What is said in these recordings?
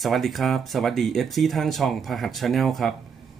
สวัสดีครับ สวัสดี FC ทางช่องพหัสชาแนลครับ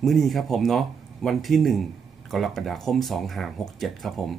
มื้อนี้ครับผมเนาะวันที่ 1กรกฎาคม2หาง67 ครับผม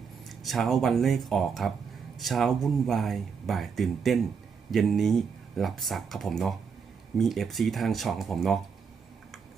เช้าวันเลขออกครับ เช้าวุ่นวาย บ่ายตื่นเต้น เย็นนี้หลับสับครับผมเนาะมี FC ทางช่องผมเนาะ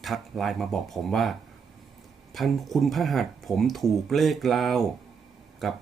ทักไลน์มาบอกผมว่า พันคุณพหัสผมถูกเลขลาวกับ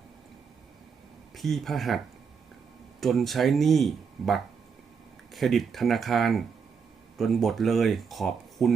พี่พหัส จนใช้หนี้บัตรเครดิตธนาคาร นบทเลยขอบคุณ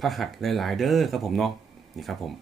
พระหัตหลาย ๆ เด้อครับผมเนาะนี่ครับผม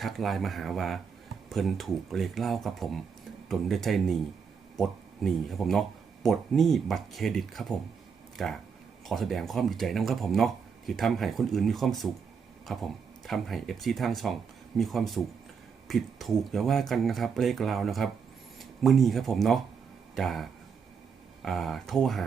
ทักไลน์มาหาว่า เพิ่นถูกเลขเล่าครับผมจนได้ใจหนีปลดหนีครับผมเนาะปลดหนี้บัตรเครดิตครับผมกะขอแสดงความดีใจนํครับผมเนาะที่ทำให้คนอื่นมีความสุขครับผมทำให้เอฟซีทางช่องมีความสุข ผิดถูกอย่าว่ากันนะครับเลขราวนะครับ มือนีครับผมเนาะจะอ่าโทรหา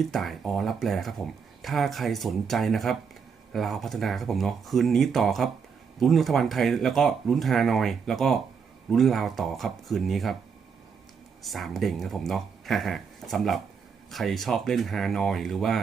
พี่ต่ายอรับแลครับผม ถ้าใครสนใจนะครับลาวพัฒนาครับผมเนาะคืนนี้ต่อครับลุ้นรัฐบาลไทยแล้วก็ลุ้นฮานอย แล้วก็ลุ้นลาวต่อครับคืนนี้ครับสามเด่งครับผมเนาะฮ่าฮสำหรับใครชอบเล่นฮานอย หรือว่า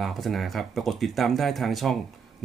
ลาวพัฒนาครับปรากฏติดตามได้ทางช่อง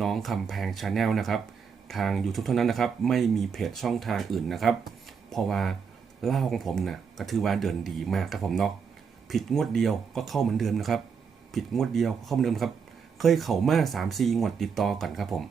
น้องคำแพงชาแนลนะครับทาง YouTube เท่านั้นนะครับ ไม่มีเพจช่องทางอื่นนะครับ เพราะว่าเล่าของผมนะ่ะก็ถือว่าเดินดีมากครับผมเนาะ ผิดงวดเดียวก็เข้าเหมือนเดิมนะครับ ผิดงวดเดียวเข้าเหมือนเดิมครับ เคยเข่ามาสามสี่งวดติดต่อกันครับผม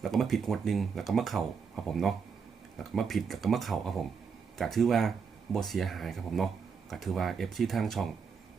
แล้วก็มาผิดงวดหนึ่งแล้วก็มาเข่าครับผมเนาะ แล้วก็มาผิดแล้วก็มาเข่าครับผมก็ถือว่าบ่เสียหายครับผมเนาะก็ถือว่าเอฟซีทางช่อง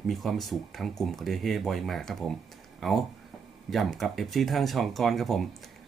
มีความสุขทั้งกลุ่มก็ได้เฮ่บอยมาครับผม เอาย่ำกับ FC ทางช่องก่อนครับผม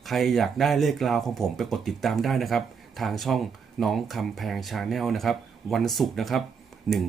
ใครอยากได้เลขราวของผมไปกดติดตามได้นะครับ ทางช่องน้องคำแพงชาแนลนะครับ วันศุกร์นะครับ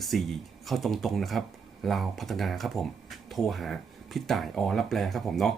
14 เข้าตรงๆนะครับ ลาวพัฒนาครับผม โทรหาพี่ต่ายอรับแลครับผมเนาะ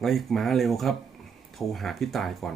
เลขม้าเร็วครับ โทรหาพี่ต่ายก่อน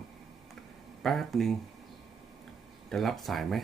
แป๊บหนึ่งจะรับสายไหม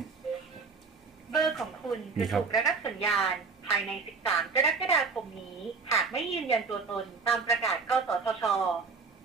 เบอร์ของคุณนี่จะครับถูกระงับสัญญาณ ภายใน 13 กรกฎาคมนี้ หากไม่ยืนยันตัวตนตามประกาศกสทช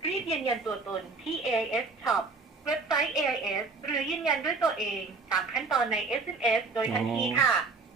รีบยืนยันตัวตนที่ AIS Shop เว็บไซต์ AIS หรือยืนยันด้วยตัวเองตามขั้นตอนใน SMS โดยทันทีค่ะ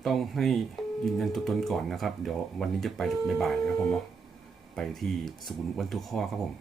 ต้องให้ ยืนยันตัวตนก่อนนะครับ เดี๋ยววันนี้จะไปบ่ายๆนะครับผมเนาะไปที่ศูนย์วันทุกข้อครับผม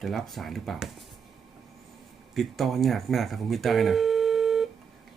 จะรับสายหรือเปล่า ติดต่อยากมากครับผมพี่ใต้นะ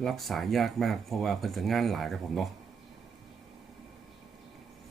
รับสายยากมากเพราะว่าเพิ่นจะงานหลายครับผมเนาะ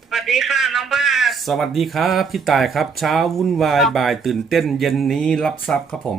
สวัสดีค่ะน้องบ้าสสวัสดีครับพี่ตายครับ เช้าวุ่นวายบ่ายตื่นเต้นเย็นนี้รับทรัพย์ครับผม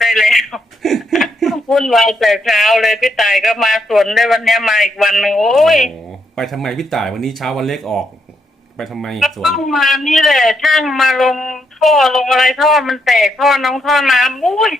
ได้แล้ว วุ่นวายแต่เช้าเลยพี่ต่ายก็มาสวนได้วันเนี้ยมาอีกวันหนึ่งโอ้ยโอ้ไปทำไมพี่ตายวันนี้เช้าวันเลขออก ไปทำไมก็สวนต้องมานี่แหละช่างมาลงท่อลงอะไรท่อมันแตกท่อน้องท่อน้ำอุ้ย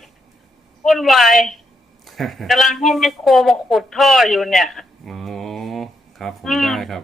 วุ่นวายกำลังให้ไมโครมาขุดท่ออยู่เนี่ย อ๋อครับผมอืมได้ครับ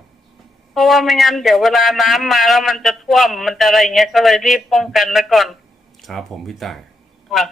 เพราะว่าไม่งั้นเดี๋ยวเวลาน้ำมาแล้วมันจะท่วมมันจะอะไรเงี้ยก็เลยรีบป้องกันไว้ก่อนครับผมพี่ต่าย ค่ะ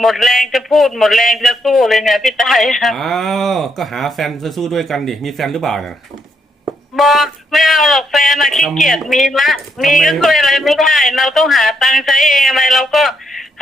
หมดแรงจะพูดหมดแรงจะสู้เลยเนี่ยพี่ต่ายอ้าวก็หาแฟนสู้ๆด้วยกันดิมีแฟนหรือเปล่าเนี่ยบอกไม่เอาหรอกแฟนอะขี้เกียจมีละทำไมมีก็ช่วยอะไรไม่ได้ เราต้องหาตังค์ใช้เองอะไรเราก็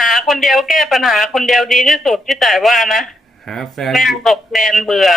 หาคนเดียวแก้ปัญหาคนเดียวดีที่สุดที่แต่ายว่านะหาแฟนแม่งตกแฟนเบื่อ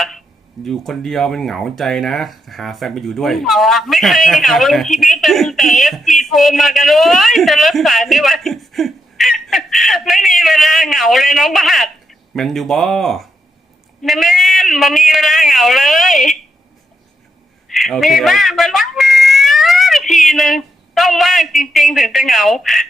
อยู่คนเดียวมันเหงาใจนะ หาแฟนไปอยู่ด้วยเหงาอะไม่เคยเหงาเลยชีวิตแต่แต่เอฟซีโทรมากันโอ้ยจะรับสายไม่ไหว ไม่มีเวลาเหงาเลยน้องบาทแมนยูบอแม่แม่นมามีเวลาเหงาเลย โอเคมีบ้างเวลาทีหนึ่งต้องว่างจริง ๆ ถึงจะเหงา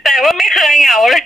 แต่ว่าไม่เคยเหงาเลย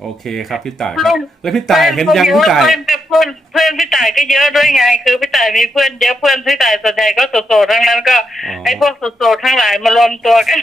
โอเคครับพี่ต่ายครับ แล้วพี่ต่ายเห็นยังพี่ต่าย เพื่อนเพื่อนเพื่อนพี่ต่ายก็เยอะด้วยไง คือพี่ต่ายมีเพื่อนเยอะเพื่อนพี่ต่ายส่วนใหญ่ก็โสดๆทั้งนั้นก็อ๋อ ไอ้พวกโสดๆทั้งหลายมารวมตัวกัน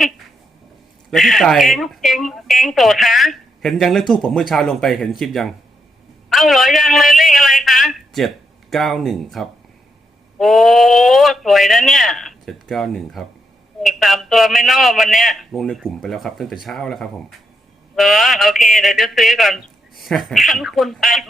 แล้วพี่ต่าย แก๊งแก๊งแก๊งโสดฮะ เห็นยังเลขทูปผมเมื่อเช้าลงไปเห็นคลิปยังเอาเหรอยังเลยเลขอะไรคะเจ็ดเก้าหนึ่งครับโอ้สวยนะเนี่ยเจ็ดเก้าหนึ่งครับอีกสามตัวไม่นอกวันเนี้ยลงในกลุ่มไปแล้วครับตั้งแต่เช้าแล้วครับ ผมเหรอโอเคเดี๋ยวจะซื้อก่อนทันคุณตัน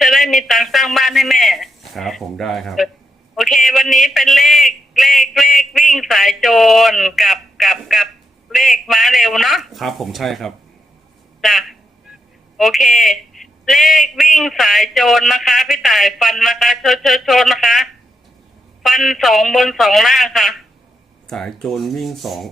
จะได้มีตังค์สร้างบ้านให้แม่ ครับผมได้ครับ โอเค วันนี้เป็นเลขเลขเลขวิ่งสายโจรกับกับกับ เลขม้าเร็วเนาะครับผมใช่ครับ จ้ะโอเค เลขวิ่งสายโจรนะคะ พี่ต่ายฟันนะคะโชดโชดโชดนะคะ ฟันสองบนสองล่างค่ะ สายโจรวิ่งสอง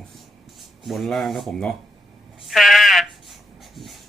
บนล่างครับผมเนาะค่ะ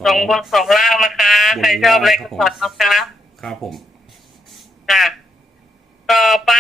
สองบนสองล่างนะคะ ใครชอบอะไรก็กดนะคะครับผมค่ะต่อไป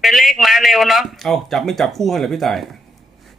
เป็นเลขม้าเร็วเนาะเอาจับไม่จับคู่ให้เหรอพี่ต่าย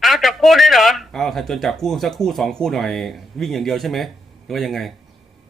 เอาจับคู่ได้เหรอเอาถ้าจนจับคู่สักคู่สองคู่หน่อย วิ่งอย่างเดียวใช่ไหมหรือว่ายังไง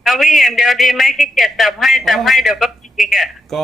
เอาวิ่งอย่างเดียวดีไหมขี้เกียจจับให้จับให้เดี๋ยวก็ผิดอีกอะก็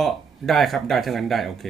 ได้ครับได้ทั้งนั้นได้โอเค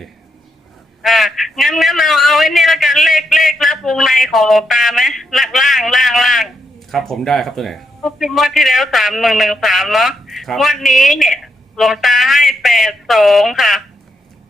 อ่างั้นงั้นเอาเอาไอ้นี่ละกันเลขเลขรับวงในของหลวงตาไหมล่างล่างล่างล่างครับผมได้ครับตัวไหนพวกที่งวดที่แล้วสามหนึ่งหนึ่งสามเนาะครับงวดนี้เนี่ยหลวงตาให้แปดสองค่ะ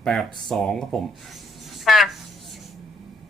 แปดสองครับผมค่ะ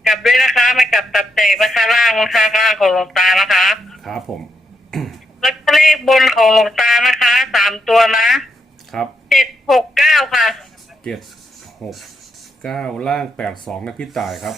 กลับด้วยนะคะไม่กลับตับแตกนะคะล่างนะคะล่างของหลวงตานะคะ ครับผม แล้วก็เลขบนของหลวงตานะคะสามตัวนะครับเจ็ดหกเก้าค่ะเจ็ดหกเก้าล่างแปดสองนะพี่ต่ายครับ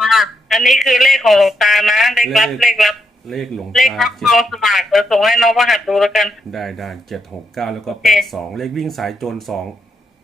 อ่าอันนี้คือเลขของหลวงตานะเลขรับเลเลขขรับ เลขหลวงเลขตารับเจ็กดองสลากเดี๋ยวส่งให้น้องประหัดดูแล้วกันได้ได้เจ็ดหกเก้าแล้วก็โอแปเคดสองเลขวิ่งสายโจรสอง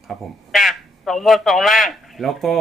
ครับผม จ้ะสองบนสองล่าง แล้วก็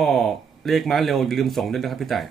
เลขม้าเร็วอย่าลืมส่งด้วยนะครับพี่ต่าย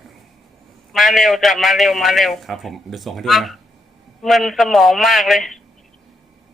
มาเร็วจ้ะมาเร็วมาเร็ว ครับ ผมเดี๋ยวส่งให้ด้วยนะมึนสมองมากเลย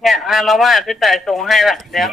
เนี่ยอาน้องประหัดพี่ต่ายส่งให้ละเดี๋ยว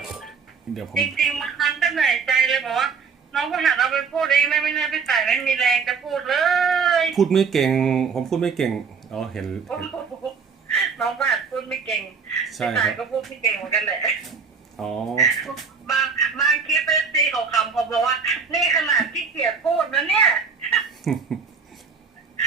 เดี๋ยวผมจริงๆบางครั้งก็เหนื่อยใจเลยบอกว่าน้องประหัดเอาไปพูดเองได้ไหมเนี่ยพี่ต่ายไม่มีแรงจะพูดเลย พูดไม่เก่ง ผมพูดไม่เก่งอ๋อเห็นโอ้เห็นโหน้องประหัดพูดไม่เก่งใช่พี่คต่ายรับก็พูดไม่เก่งเหมือนกันแหละอ๋อบางบางคลิปเอซีเขาคำผมบอกว่านี่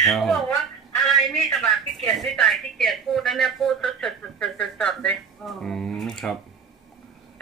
เขาบอกว่าอะไรนี่ขนาดที่เกียจที่จ่ายที่เกียจพูดนะเนี่ยพูดสดสดสดสดสดสดเลยอืมอืมครับ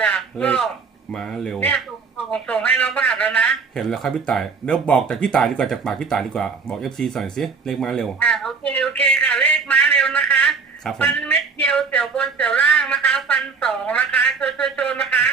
จ้ะเลก็ขม้าเร็วเนี่ยส่งส่งส่งให้น้องบ้านแล้วนะเห็นแล้วครับพี่ต่ายเดี๋ยวบอกจากพี่ต่ายดีกว่าจากปากพี่ต่ายดีกว่าบอกเอฟซีหน่อยสิเลขม้าเร็วอ่าโอเคโอเคค่ะ เลขม้าเร็วนะคะครับผมฟันเม็ดเดียวเสียวบนเสียวล่างนะคะ ฟันสองนะคะโชว์โชว์โชว์นะคะ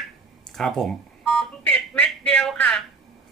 ครับผมสองเจ็ดเม็ดเดียวค่ะ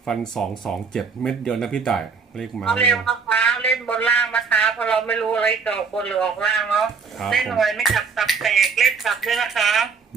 ฟันสองสองเจ็ดเม็ดเดียวนะพี่ต่าย เลขม้าเอาเร็เร็ววนะคะเล่นบนล่างนะคะเพราะเราไม่รู้อะไรจะออกบนหรือออกล่างเนาะครับเล่นผมหน่อยไม่กลับตับแตกเล่นกลับด้วยนะคะ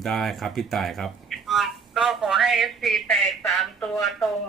ได้ครับพี่ต่ายครับอะก็ขอให้เอฟซีแตกสามตัวตรง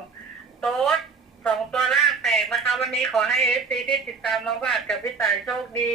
โต๊ดสองตัวล่างแตกนะคะวันนี้ขอให้เอฟซีที่ติดตามน้องบาทกับพี่ต่ายโชคดี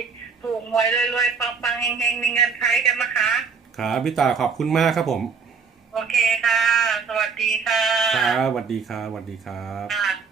ถูกหวยรวยๆปังๆเฮงๆมีเงินใช้กันนะคะครับพี่ต่ายขอบคุณมากครับผม โอเคค่ะ สวัสดีค่ะครับสวัสดีครับสวัสดีครับ ค่ะ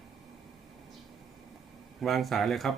วางสายเลยครับ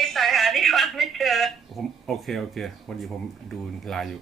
พี่ต่ายหาที่วางไม่เจอ ผมโอเคโอเควันนี้ผมดูไลน์อยู่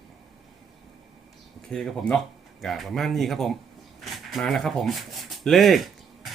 โอเคครับผมเนาะกะประมาณนี้ครับผม มาแล้วครับผม เลข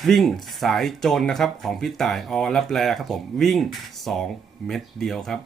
วิ่งสายโจรนะครับ ของพี่ต่ายอรับแลครับผมวิ่ง 2 เม็ดเดียวครับ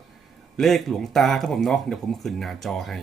เลขหลวงตาครับผมเนาะเดี๋ยวผมขึ้นหน้าจอให้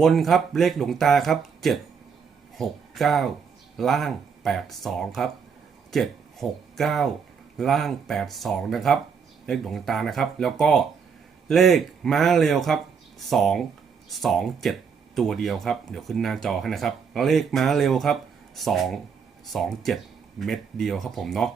บนครับเลขหลวงตาครับ 7 6 9 ล่าง 8 2 ครับ 7 6 9 ล่าง 8 2 นะครับ เลขหลวงตานะครับ แล้วก็เลขม้าเร็วครับ 2 2 7 ตัวเดียวครับ เดี๋ยวขึ้นหน้าจอให้นะครับ แล้วเลขม้าเร็วครับ 2 2 7 เม็ดเดียวครับผมเนาะ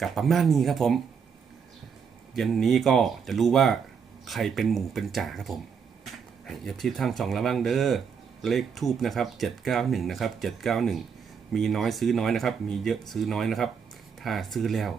กับประมาณนี้ครับผมเย็นนี้ก็จะรู้ว่าใครเป็นหมูเป็นจ่าครับผมเอฟที่ทางช่องระวังเด้อเลขทูบนะครับ 791 นะครับ 791 มีน้อยซื้อน้อยนะครับ มีเยอะซื้อน้อยนะครับ ถ้าซื้อแล้ว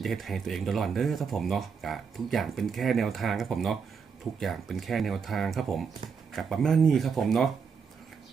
อย่าให้ตัวเองเดอดร้อนเด้อครับผมเนาะกะทุกอย่างเป็นแค่แนวทางครับผมเนาะทุกอย่างเป็นแค่แนวทางครับผมกับประมาณนี้ครับผมเนาะ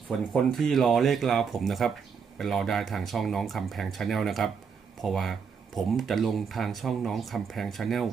ส่วนคนที่รอเลขราวผมนะครับไปรอได้ทางช่องน้องคำแพงชาแนลนะครับ เพราะว่าผมจะลงทางช่องน้องคำแพงชาแนล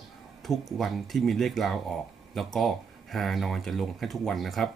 ทุกวันที่มีเลขราวออก แล้วก็ฮานอยจะลงให้ทุกวันนะครับ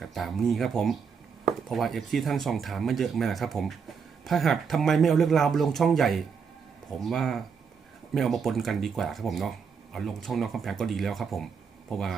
ก็ตามนี้ครับผม เพราะว่าเอฟซีทั้งช่องถามมาเยอะมากครับผมพระหัสทำไมไม่เอาเรื่องราวลงช่องใหญ่ ผมว่า ไม่เอามาปนกันดีกว่าครับผมเนาะเอาลงช่องน้องคำแพงก็ดีแล้วครับผม เพราะว่า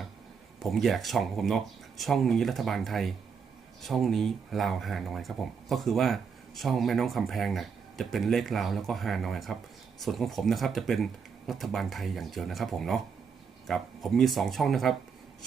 ผมแยกช่องครับผมเนาะช่องนี้รัฐบาลไทย ช่องนี้ลาวฮานอยครับผม ก็คือว่าช่องแม่น้องคำแพงน่ะจะเป็นเลขลาวแล้วก็ฮานอยครับ ส่วนของผมนะครับจะเป็นรัฐบาลไทยอย่างเดียวนะครับผมเนาะกับผมมี 2 ช่องนะครับ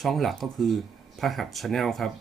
ช่องหลักก็คือพระหัสชาแนลครับ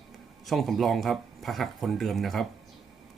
ช่องสำรองครับพระหัสคนเดิมนะครับ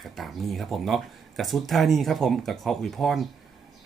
ก็ตามนี้ครับผมเนาะกับสุดท้ายนี้ครับผมกับขออวยพร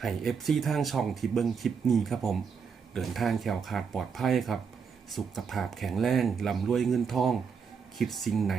ให้เอฟซีทางช่องที่เบิ้งคลิปนี้ครับผม เดินทางแขวขาดปลอดภัยครับ สุขภาพแข็งแรงลำรวยเงินทอง คิดสิ่งไหน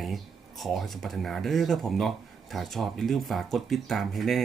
ขอให้สมปรารถนาเด้อครับผมเนาะถ้าชอบอย่าลืมฝากกดติดตามให้แน่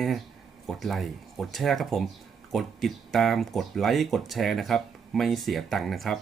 กดไลค์กดแชร์ครับผม กดติดตามกดไลค์กดแชร์นะครับ ไม่เสียตังค์นะครับ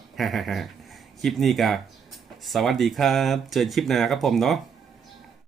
คลิปนี้ก็สวัสดีครับ เจอคลิปหน้าครับผมเนาะ